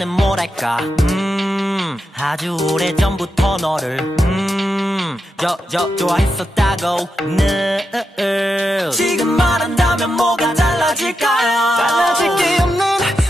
나는 뭐랄까? 음 아주 오래전부터 너를 음저 저 좋아했었다고 늘 지금 말한다면 뭐가 달라질까요? 달라질 게 없는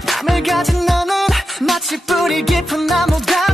맘을 가진 너는 마치 뿌리 깊은 나무 같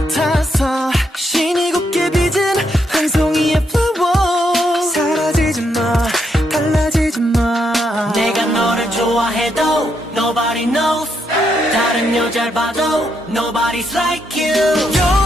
soldier, but oh, nobody's like you. You're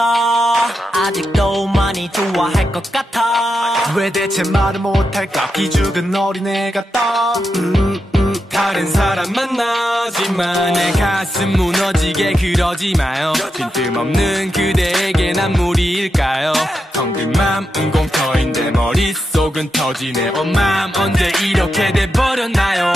뭐랄까? 아직도 많이 좋아할 것 같아. 왜 대체 말을 못할까? 기죽은 어린애 같다 음, 음. 다른 사람 만나지만 내 가슴 무너지게 그러지 마요. 빈틈없는 그대에게 난 무리일까요? 텅빈 맘은 공터인데 머릿속은 터지네. 엄맘 언제 이렇게 돼버렸나요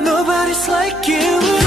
Nobody's like you.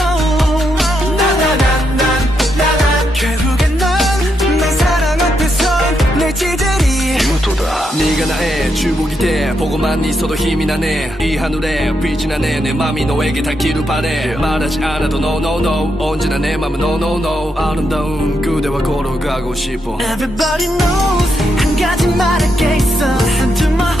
돼 보고만 있어도 힘이 나네 이 하늘에 빛이 나네 내 맘이 너에게 닿기를 바래 말하지 않아도 no no no 언제나 내 맘은 no no no 아름다운 그대와 걸어가고 싶어 Everybody knows 한 가지 말할 게 있어。 Listen to my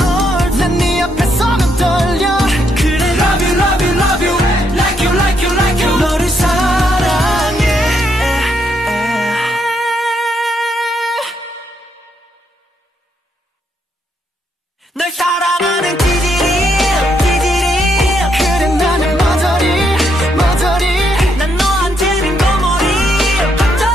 널 사랑하는